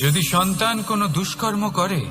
যদি সন্তান কোনো দুষ্কর্ম করে,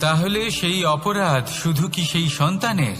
তাহলে সেই অপরাধ শুধু কি সেই সন্তানের?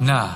না।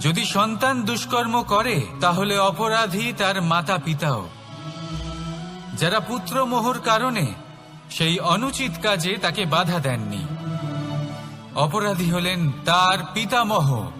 যদি সন্তান দুষ্কর্ম করে, তাহলে অপরাধী তার মাতা পিতাও যারা পুত্র মোহর কারণে সেই অনুচিত কাজে তাকে বাধা দেননি। অপরাধী হলেন তার পিতামহ।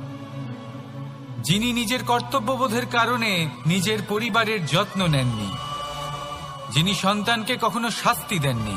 যিনি নিজের কর্তব্যবোধের কারণে নিজের পরিবারের যত্ন নেননি। যিনি সন্তানকে কখনো শাস্তি দেননি।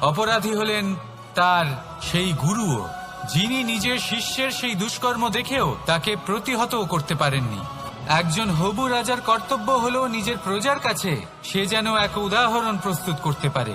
অপরাধী হলেন তার সেই গুরুও, যিনি নিজের শিষ্যের সেই দুষ্কর্ম দেখেও তাকে প্রতিহতও করতে পারেননি। একজন হবু রাজার কর্তব্য হলো নিজের প্রজার কাছে সে যেন এক উদাহরণ প্রস্তুত করতে পারে।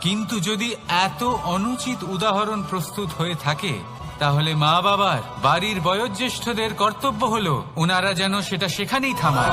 কিন্তু যদি এত অনুচিত উদাহরণ প্রস্তুত হয়ে থাকে, তাহলে মা বাবার বাড়ির বয়োজ্যেষ্ঠদের কর্তব্য হলো ওনারা যেন সেটা সেখানেই থামায়।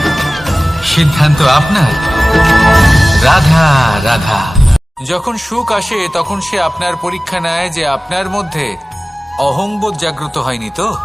সিদ্ধান্ত আপনার। রাধা রাধা। যখন সুখ আসে, তখন সে আপনার পরীক্ষা নেয় যে আপনার মধ্যে অহংবোধ জাগ্রত হয়নি তো?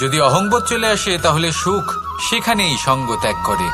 যদি অহংবোধ চলে আসে, তাহলে সুখ সেখানেই সঙ্গ ত্যাগ করে।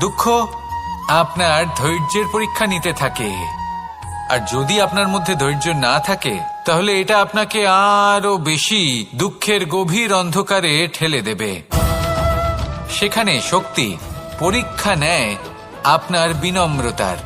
দুঃখ আপনার ধৈর্যের পরীক্ষা নিতে থাকে। আর যদি আপনার মধ্যে ধৈর্য না থাকে, তাহলে এটা আপনাকে আরও বেশি দুঃখের গভীর অন্ধকারে ঠেলে দেবে। সেখানে শক্তি, পরীক্ষা নেয় আপনার বিনম্রতার।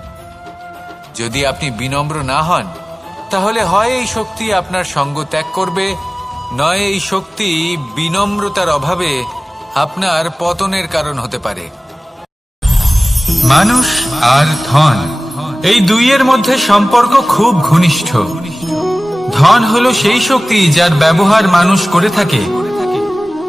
যদি আপনি বিনম্র না হন, তাহলে হয় এই শক্তি আপনার সঙ্গ ত্যাগ করবে, নয় এই শক্তি বিনম্রতার অভাবে আপনার পতনের কারণ হতে পারে। মানুষ আর ধন, এই দুইয়ের মধ্যে সম্পর্ক খুব ঘনিষ্ঠ। ধন হলো সেই শক্তি যার ব্যবহার মানুষ করে থাকে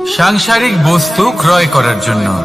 সাংসারিক বস্তু ক্রয় করার জন্য,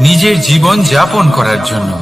নিজের জীবন যাপন করার জন্য।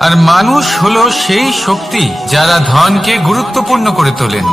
আর মানুষ হলো সেই শক্তি যারা ধনকে গুরুত্বপূর্ণ করে তোলেন।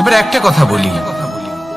এবার একটা কথা বলি।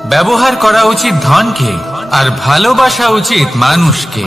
ব্যবহার করা উচিত ধনকে আর ভালোবাসা উচিত মানুষকে।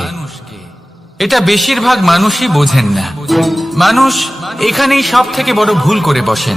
এটা বেশিরভাগ মানুষই বোঝেন না। মানুষ এখানেই সব থেকে বড় ভুল করে বসেন।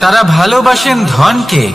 তারা ভালোবাসেন ধনকে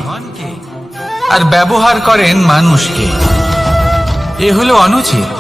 আর ব্যবহার করেন মানুষকে। এ হলো অনুচিত।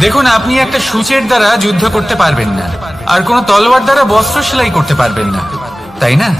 দেখুন, আপনি একটা সূচের দ্বারা যুদ্ধ করতে পারবেন না। আর কোনো তলোয়ার দ্বারা বস্ত্র সেলাই করতে পারবেন না। তাই না?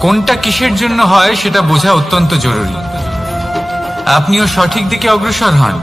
কোনটা কিসের জন্য হয় সেটা বোঝা অত্যন্ত জরুরি। আপনিও সঠিক দিকে অগ্রসর হন।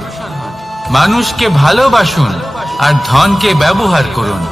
মানুষকে ভালোবাসুন আর ধনকে ব্যবহার করুন।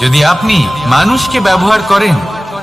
যদি আপনি মানুষকে ব্যবহার করেন,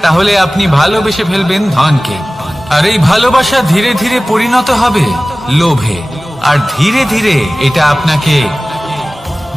তাহলে আপনি ভালোবেসে ফেলবেন ধনকে। আর এই ভালোবাসা ধীরে ধীরে পরিণত হবে লোভে। আর ধীরে ধীরে এটা আপনাকে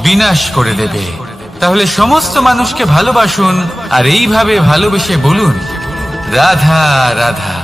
বিনাশ করে দেবে। তাহলে সমস্ত মানুষকে ভালোবাসুন আর এইভাবে ভালোবেসে বলুন, রাধা রাধা।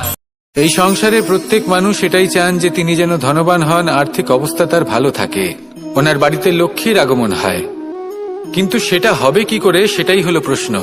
এই সংসারে প্রত্যেক মানুষ এটাই চান যে তিনি যেন ধনবান হন, আর্থিক অবস্থা তার ভালো থাকে। ওনার বাড়িতে লক্ষ্মীর আগমন হয়। কিন্তু সেটা হবে কি করে সেটাই হলো প্রশ্ন।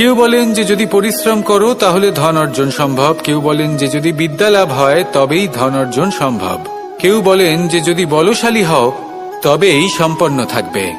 কেউ বলেন যে যদি পরিশ্রম করো, তাহলে ধন অর্জন সম্ভব। কেউ বলেন যে যদি বিদ্যা লাভ হয়, তবেই ধন অর্জন সম্ভব। কেউ বলেন যে যদি বলশালী হও, তবেই সম্পন্ন থাকবে।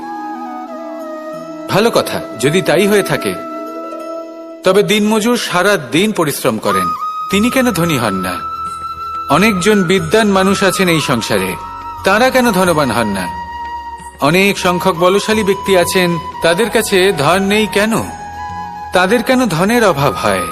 ভালো কথা, যদি তাই হয়ে থাকে। তবে দিনমজুর সারা দিন পরিশ্রম করেন। তিনি কেন ধনী হন না? অনেকজন বিদ্যান মানুষ আছেন এই সংসারে। তারা কেন ধনবান হন না? অনেক সংখ্যক বলশালী ব্যক্তি আছেন, তাদের কাছে ধন নেই কেন? তাদের কেন ধনের অভাব হয়?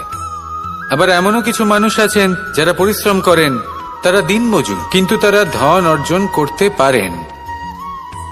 আবার এমনও কিছু মানুষ আছেন, যারা পরিশ্রম করেন, তারা দিনমজুর কিন্তু তারা ধন অর্জন করতে পারেন।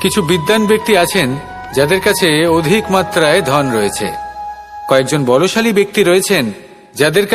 কিছু বিদ্যান ব্যক্তি আছেন, যাদের কাছে অধিক মাত্রায় ধন রয়েছে। কয়েকজন বলশালী ব্যক্তি রয়েছেন, যাদের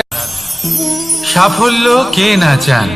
সাফল্য কে না চান?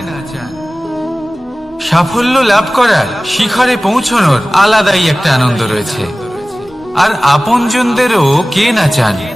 সাফল্য লাভ করার শিখরে পৌঁছানোর আলাদাই একটা আনন্দ রয়েছে। আর আপনজনদেরও কে না চান?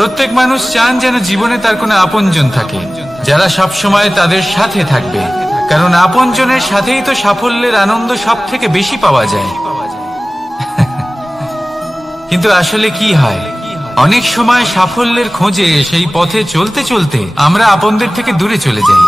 প্রত্যেক মানুষ চান যেন জীবনে তার কোনো আপনজন থাকে। যারা সবসময় তাদের সাথে থাকবে। কারণ আপনজনের সাথেই তো সাফল্যের আনন্দ সব থেকে বেশি পাওয়া যায়। কিন্তু আসলে কি হয়? অনেক সময় সাফল্যের খোঁজে সেই পথে চলতে চলতে আমরা আপনদের থেকে দূরে চলে যাই।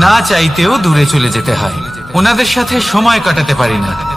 না চাইতেও দূরে চলে যেতে হয়। ওনাদের সাথে সময় কাটাতে পারি না।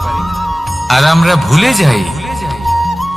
আর আমরা ভুলে যাই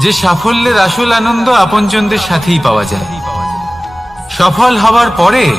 যে সাফল্যের আসল আনন্দ আপনজনদের সাথেই পাওয়া যায়। সফল হওয়ার পরে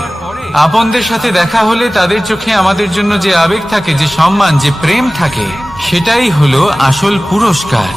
আপনদের সাথে দেখা হলে তাদের চোখে আমাদের জন্য যে আবেগ থাকে, যে সম্মান, যে প্রেম থাকে, সেটাই হলো আসল পুরস্কার।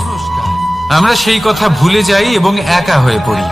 আমরা সেই কথা ভুলে যাই এবং একা হয়ে পড়ি।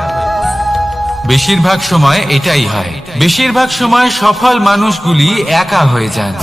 বেশিরভাগ সময় এটাই হয়। বেশিরভাগ সময় সফল মানুষগুলি একা হয়ে যান।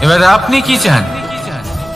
এবার আপনি কি চান?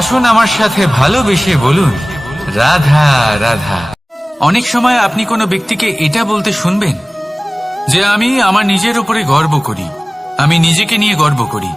আসুন আমার সাথে ভালোবেসে বলুন, রাধা রাধা। অনেক সময় আপনি কোনো ব্যক্তিকে এটা বলতে শুনবেন যে আমি আমার নিজের উপরে গর্ব করি, আমি নিজেকে নিয়ে গর্ব করি,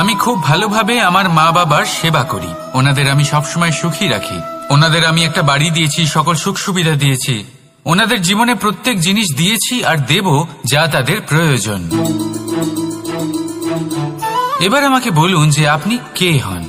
আমি খুব ভালোভাবে আমার মা বাবার সেবা করি, ওনাদের আমি সবসময় সুখী রাখি, ওনাদের আমি একটা বাড়ি দিয়েছি, সকল সুখ সুবিধা দিয়েছি, ওনাদের জীবনে প্রত্যেক জিনিস দিয়েছি আর দেব যা তাদের প্রয়োজন। এবার আমাকে বলুন যে আপনি কে হন?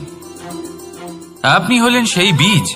আপনি হলেন সেই বীজ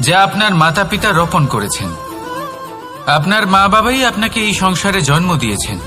যা আপনার মাতা পিতা রোপণ করেছেন। আপনার মা বাবাই আপনাকে এই সংসারে জন্ম দিয়েছেন।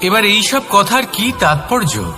এবার এইসব কথার কি তাৎপর্য?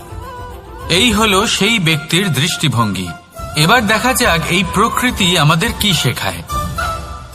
এই হল সেই ব্যক্তির দৃষ্টিভঙ্গি। এবার দেখা যাক এই প্রকৃতি আমাদের কি শেখায়।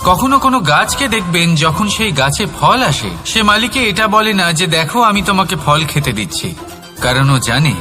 কখনো কোনো গাছকে দেখবেন যখন সেই গাছে ফল আসে। সে মালিকে এটা বলে না যে, দেখো, আমি তোমাকে ফল খেতে দিচ্ছি। কারণ ও জানে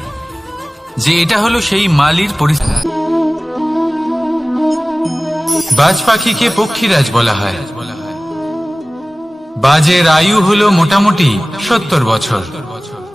যে এটা হলো সেই মালির পরিস্থিতি। বাজ পাখিকে পক্ষীরাজ বলা হয়। বাজের আয়ু হলো মোটামুটি সত্তর বছর।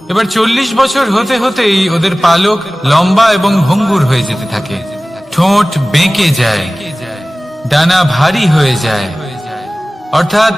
এবার চল্লিশ বছর হতে হতেই ওদের পালক লম্বা এবং ভঙ্গুর হয়ে যেতে থাকে। ঠোঁট বেঁকে যায়, ডানা ভারী হয়ে যায়। অর্থাৎ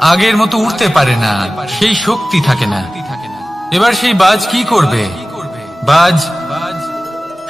আগের মতো উঠতে পারে না, সেই শক্তি থাকে না। এবার সেই বাজ কি করবে? বাজ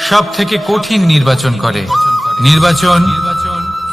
সব থেকে কঠিন নির্বাচন করে। নির্বাচন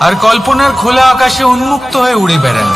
আর কল্পনার খোলা আকাশে উন্মুক্ত হয়ে উড়ে বেড়ান।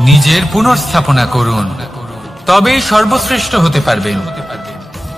নিজের পুনর্স্থাপনা করুন। তবেই সর্বশ্রেষ্ঠ হতে পারবেন।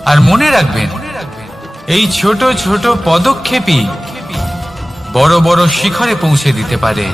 আর মনে রাখবেন, এই ছোট ছোট পদক্ষেপই বড় বড় শিখরে পৌঁছে দিতে পারে।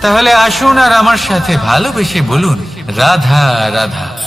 তাহলে আসুন আর আমার সাথে ভালোবেসে বলুন, রাধা রাধা।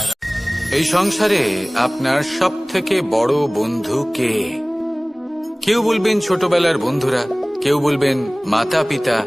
এই সংসারে আপনার সব থেকে বড় বন্ধু কে? কেউ বলবেন ছোটবেলার বন্ধুরা। কেউ বলবেন মাতা পিতা,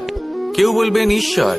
কেউ বলবেন ঈশ্বর।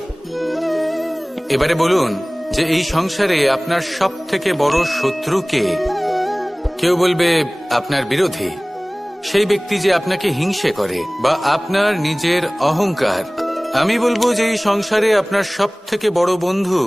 এবারে বলুন যে এই সংসারে আপনার সব থেকে বড় শত্রু কে? কেউ বলবে আপনার বিরোধী, সেই ব্যক্তি যে আপনাকে হিংসে করে বা আপনার নিজের অহংকার। আমি বলব যে এই সংসারে আপনার সব থেকে বড় বন্ধু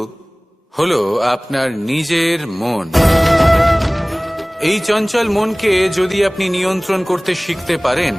হলো আপনার নিজের মন। এই চঞ্চল মনকে যদি আপনি নিয়ন্ত্রণ করতে শিখতে পারেন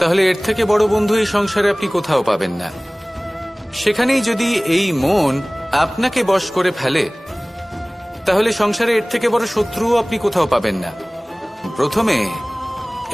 তাহলে এর থেকে বড় বন্ধু এই সংসারে আপনি কোথাও পাবেন না। সেখানেই যদি এই মন আপনাকে বশ করে ফেলে, তাহলে সংসারে এর থেকে বড় শত্রুও আপনি কোথাও পাবেন না। প্রথমে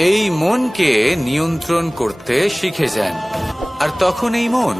এই মনকে নিয়ন্ত্রণ করতে শিখে যান, আর তখন এই মন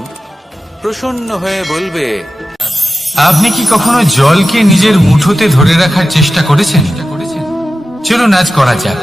প্রসন্ন হয়ে বলবে, আপনি কি কখনো জলকে নিজের মুঠোতে ধরে রাখার চেষ্টা করেছেন? চলুন আজ করা যাক।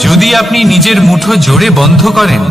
যদি আপনি নিজের মুঠো জোরে বন্ধ করেন,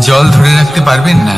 জল ধরে রাখতে পারবেন না।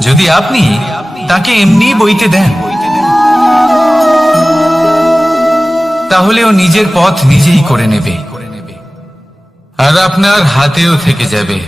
যদি আপনি তাকে এমনি বইতে দেন, তাহলে ও নিজের পথ নিজেই করে নেবে। আর আপনার হাতেও থেকে যাবে।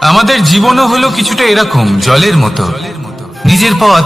আমাদের জীবনও হলো কিছুটা এরকম, জলের মতো। নিজের পথ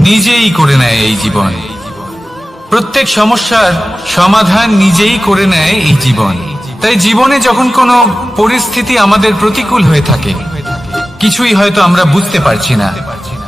নিজেই করে নেয় এই জীবন। প্রত্যেক সমস্যার সমাধান নিজেই করে নেয় এই জীবন। তাই জীবনে যখন কোনো পরিস্থিতি আমাদের প্রতিকূল হয়ে থাকে, কিছুই হয়তো আমরা বুঝতে পারছি না।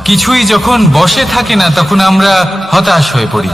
কিছুই যখন বসে থাকে না, তখন আমরা হতাশ হয়ে পড়ি।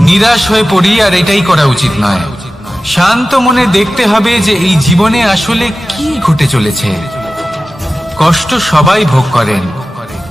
নিরাশ হয়ে পড়ি, আর এটাই করা উচিত নয়। শান্ত মনে দেখতে হবে যে এই জীবনে আসলে কি ঘটে চলেছে। কষ্ট সবাই ভোগ করেন।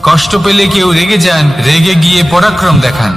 কষ্ট পেলে কেউ রেগে যান, রেগে গিয়ে পরাক্রম দেখান।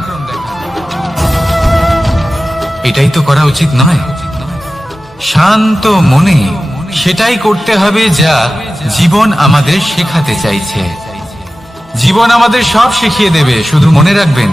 এটাই তো করা উচিত নয়। শান্ত মনে সেটাই করতে হবে যা জীবন আমাদের শেখাতে চাইছে। জীবন আমাদের সব শিখিয়ে দেবে, শুধু মনে রাখবেন।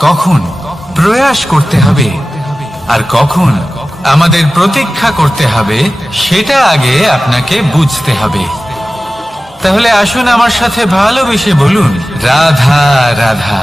কখন প্রয়াস করতে হবে আর কখন আমাদের প্রতীক্ষা করতে হবে, সেটা আগে আপনাকে বুঝতে হবে। তাহলে আসুন আমার সাথে ভালোবেসে বলুন, রাধা রাধা।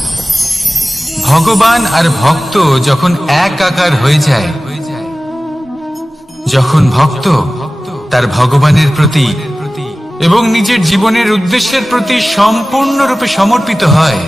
ভগবান আর ভক্ত যখন এক আকার হয়ে যায়, যখন ভক্ত তার ভগবানের প্রতি এবং নিজের জীবনের উদ্দেশ্যের প্রতি সম্পূর্ণরূপে সমর্পিত হয়,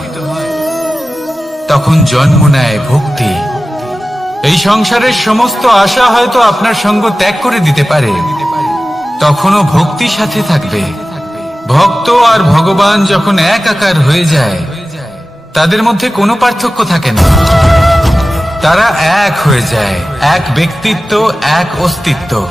তখন জন্ম নেয় ভক্তি। এই সংসারের সমস্ত আশা হয়তো আপনার সঙ্গ ত্যাগ করে দিতে পারে। তখনও ভক্তি সাথে থাকবে। ভক্ত আর ভগবান যখন এক আকার হয়ে যায় তাদের মধ্যে কোনো পার্থক্য থাকে না। তারা এক হয়ে যায়, এক ব্যক্তিত্ব, এক অস্তিত্ব।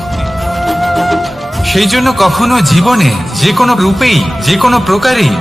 সেই জন্য কখনো জীবনে যে কোনো রূপেই, যে কোনো প্রকারেই,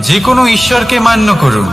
যে কোনো ঈশ্বরকে মান্য করুন।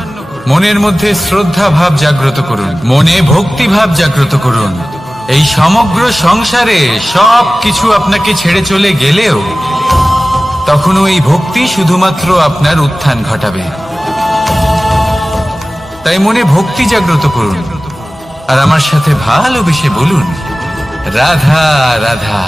মনের মধ্যে শ্রদ্ধা ভাব জাগ্রত করুন। মনে ভক্তি ভাব জাগ্রত করুন। এই সমগ্র সংসারে সব কিছু আপনাকে ছেড়ে চলে গেলেও তখনও এই ভক্তি শুধুমাত্র আপনার উত্থান ঘটাবে। তাই মনে ভক্তি জাগ্রত করুন। আর আমার সাথে ভালোবেসে বলুন, রাধা রাধা।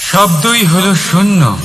শব্দই হলো শূন্য,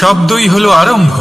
শব্দই হলো আরম্ভ,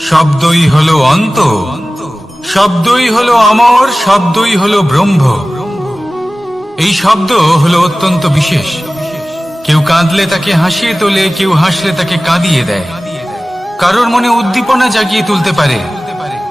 শব্দই হলো অন্ত, শব্দই হলো অমর, শব্দই হলো ব্রহ্ম। এই শব্দ হলো অত্যন্ত বিশেষ। কেউ কাঁদলে তাকে হাসিয়ে তোলে, কেউ হাসলে তাকে কাঁদিয়ে দেয়। কারোর মনে উদ্দীপনা জাগিয়ে তুলতে পারে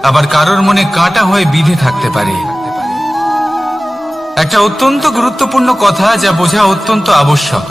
আবার কারোর মনে কাঁটা হয়ে বিধে থাকতে পারে। একটা অত্যন্ত গুরুত্বপূর্ণ কথা যা বোঝা অত্যন্ত আবশ্যক।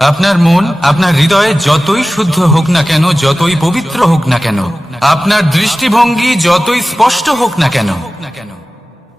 আপনার মন, আপনার হৃদয়ে যতই শুদ্ধ হোক না কেন, যতই পবিত্র হোক না কেন, আপনার দৃষ্টিভঙ্গি যতই স্পষ্ট হোক না কেন,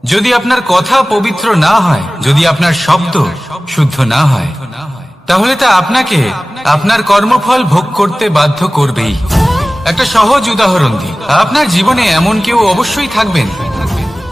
যদি আপনার কথা পবিত্র না হয়, যদি আপনার শব্দ শুদ্ধ না হয়, তাহলে তা আপনাকে, আপনার কর্মফল ভোগ করতে বাধ্য করবেই। একটা সহজ উদাহরণ দিই। আপনার জীবনে এমন কেউ অবশ্যই থাকবেন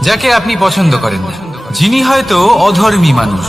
যাকে আপনি পছন্দ করেন যিনি হয়তো অধর্মী মানুষ,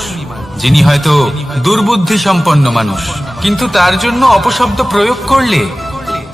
যিনি হয়তো দুর্বুদ্ধি সম্পন্ন মানুষ, কিন্তু তার জন্য অপশব্দ প্রয়োগ করলে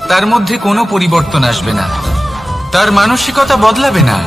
তার মধ্যে কোনো পরিবর্তন আসবে না। তার মানসিকতা বদলাবে না।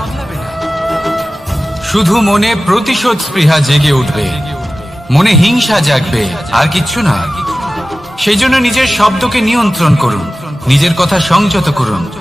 শুধু মনে প্রতিশোধ স্পৃহা জেগে উঠবে। মনে হিংসা জাগবে। আর কিচ্ছু না। সেই জন্য নিজের শব্দকে নিয়ন্ত্রণ করুন। নিজের কথা সংযত করুন।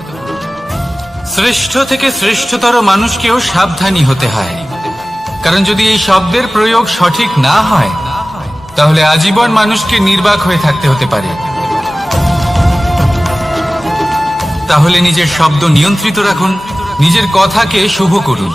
শ্রেষ্ঠ থেকে শ্রেষ্ঠতর মানুষকেও সাবধানী হতে হয়। কারণ যদি এই শব্দের প্রয়োগ সঠিক না হয়, তাহলে আজীবন মানুষকে নির্বাক হয়ে থাকতে হতে পারে। তাহলে নিজের শব্দ নিয়ন্ত্রিত রাখুন, নিজের কথাকে শুভ করুন।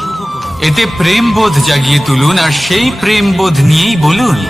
এতে প্রেমবোধ জাগিয়ে তুলুন, আর সেই প্রেমবোধ নিয়েই বলুন,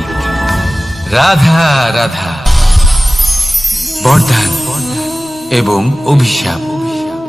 রাধা রাধা, বরদান। এবং অভিশাপ।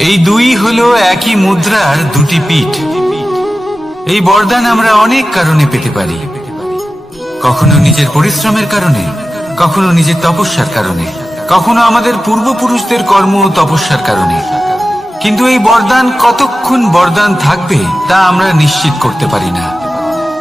এই দুই হলো একই মুদ্রার দুটি পিঠ। এই বরদান আমরা অনেক কারণে পেতে পারি। কখনো নিজের পরিশ্রমের কারণে, কখনো নিজের তপস্যার কারণে, কখনো আমাদের পূর্বপুরুষদের কর্ম ও তপস্যার কারণে। কিন্তু এই বরদান কতক্ষণ বরদান থাকবে তা আমরা নিশ্চিত করতে পারি না।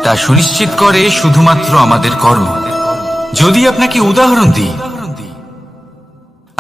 তা সুনিশ্চিত করে শুধুমাত্র আমাদের কর্ম। যদি আপনাকে উদাহরণ দিই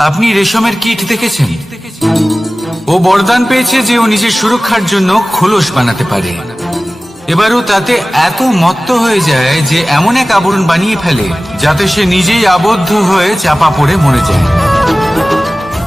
আপনি রেশমের কিট দেখেছেন? ও বরদান পেয়েছে যে ও নিজের সুরক্ষার জন্য খোলস বানাতে পারে। এবারও তাতে এত মত্ত হয়ে যায় যে এমন এক আবরণ বানিয়ে ফেলে যাতে সে নিজেই আবদ্ধ হয়ে চাপা পড়ে মরে যায়।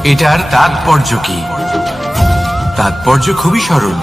এটার তাৎপর্য কি? তাৎপর্য খুবই সরল।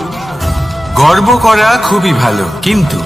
গর্ব করা খুবই ভালো, কিন্তু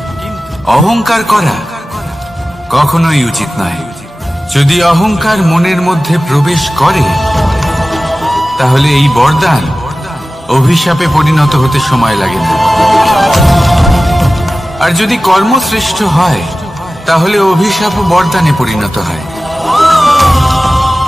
অহংকার করা কখনোই উচিত নয়। যদি অহংকার মনের মধ্যে প্রবেশ করে, তাহলে এই বরদান অভিশাপে পরিণত হতে সময় লাগে না। আর যদি কর্মশ্রেষ্ঠ হয়, তাহলে অভিশাপ বরদানে পরিণত হয়।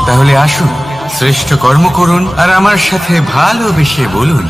তাহলে আসুন, শ্রেষ্ঠ কর্ম করুন, আর আমার সাথে ভালোবেসে বলুন,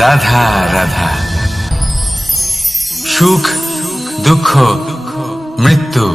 রাধা রাধা। সুখ, দুঃখ, মৃত্যু,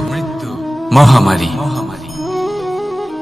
মহামারী।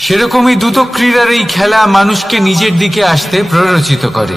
সেরকমই দ্রুত ক্রীড়ার এই খেলা মানুষকে নিজের দিকে আসতে প্ররোচিত করে।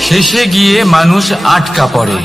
শেষে গিয়ে মানুষ আটকা পড়ে।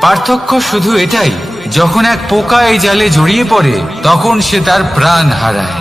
পার্থক্য শুধু এটাই, যখন এক পোকা এই জালে জড়িয়ে পড়ে, তখন সে তার প্রাণ হারায়।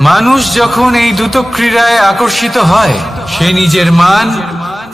মানুষ যখন এই দ্রুত ক্রীড়ায় আকর্ষিত হয়, সে নিজের মান,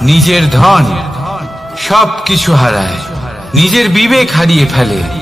নিজের ধন সব কিছু হারায়। নিজের বিবেক হারিয়ে ফেলে।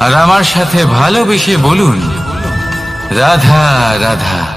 আর আমার সাথে ভালোবেসে বলুন, রাধা রাধা।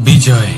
বিজয়।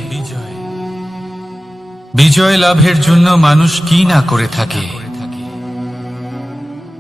বিজয় লাভের জন্য মানুষ কি না করে থাকে?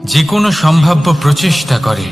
যে কোনো সম্ভাব্য প্রচেষ্টা করে।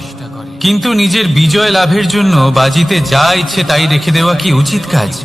কিন্তু নিজের বিজয় লাভের জন্য বাজিতে যা ইচ্ছে তাই রেখে দেওয়া কি উচিত কাজ?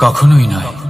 কখনোই নয়।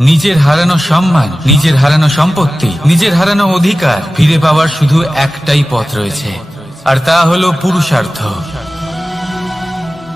নিজের হারানো সম্মান, নিজের হারানো সম্পত্তি, নিজের হারানো অধিকার ফিরে পাওয়ার শুধু একটাই পথ রয়েছে। আর তা হলো পুরুষার্থ।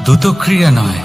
দ্রুতক্রিয়া নয়।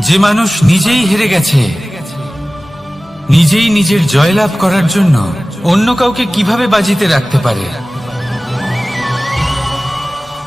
যে মানুষ নিজেই হেরে গেছে, নিজেই নিজের জয়লাভ করার জন্য অন্য কাউকে কীভাবে বাজিতে রাখতে পারে?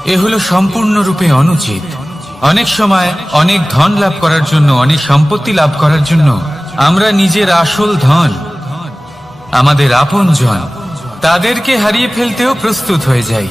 এ হলো সম্পূর্ণরূপে অনুচিত। অনেক সময় অনেক ধন লাভ করার জন্য, অনেক সম্পত্তি লাভ করার জন্য আমরা নিজের আসল ধন, আমাদের আপনজন তাদেরকে হারিয়ে ফেলতেও প্রস্তুত হয়ে যাই।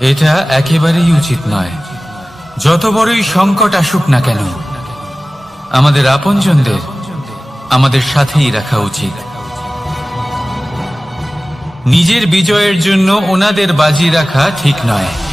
এটা একেবারেই উচিত নয়। যত বড়ই সংকট আসুক না কেন, আমাদের আপনজনদের আমাদের সাথেই রাখা উচিত। নিজের বিজয়ের জন্য ওনাদের বাজি রাখা ঠিক নয়।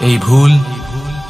এই ভুল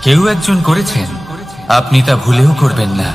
কেউ একজন করেছেন। আপনি তা ভুলেও করবেন না।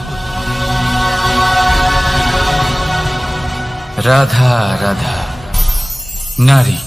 রাধা রাধা। নারী।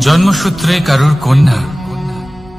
জন্মসূত্রে কারোর কন্যা,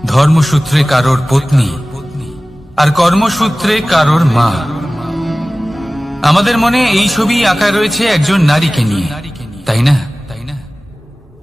ধর্মসূত্রে কারোর পত্নী, আর কর্মসূত্রে কারোর মা। আমাদের মনে এই ছবি আঁকা রয়েছে একজন নারীকে নিয়ে, তাই না?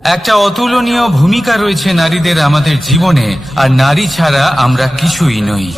একটা অতুলনীয় ভূমিকা রয়েছে নারীদের আমাদের জীবনে, আর নারী ছাড়া আমরা কিছুই নই।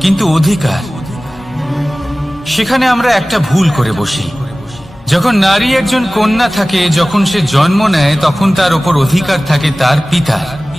কিন্তু অধিকার। সেখানে আমরা একটা ভুল করে বসি। যখন নারী একজন কন্যা থাকে, যখন সে জন্ম নেয়, তখন তার ওপর অধিকার থাকে তার পিতার।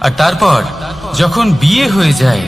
আর তারপর, যখন বিয়ে হয়ে যায়,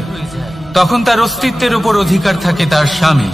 তখন তার অস্তিত্বের উপর অধিকার থাকে তার স্বামী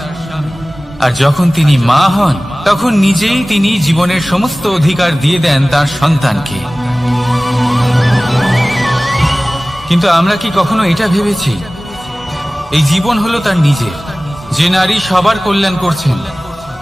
আর যখন তিনি মা হন তখন নিজেই তিনি জীবনের সমস্ত অধিকার দিয়ে দেন তার সন্তানকে। কিন্তু আমরা কি কখনো এটা ভেবেছি? এই জীবন হলো তার নিজের। যে নারী সবার কল্যাণ করছেন,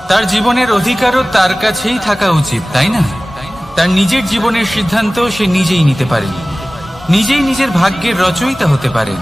তার জীবনের অধিকারও তার কাছেই থাকা উচিত, তাই না? তার নিজের জীবনের সিদ্ধান্ত সে নিজেই নিতে পারেন নিজেই নিজের ভাগ্যের রচয়িতা হতে পারেন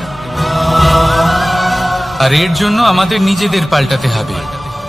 আর এর জন্য আমাদের নিজেদের পাল্টাতে হবে।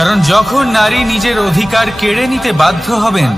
কারণ যখন নারী নিজের অধিকার কেড়ে নিতে বাধ্য হবেন,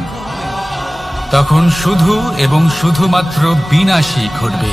তখন শুধু এবং শুধুমাত্র বিনাশী ঘটবে।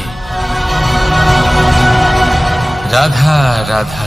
রাধা রাধা।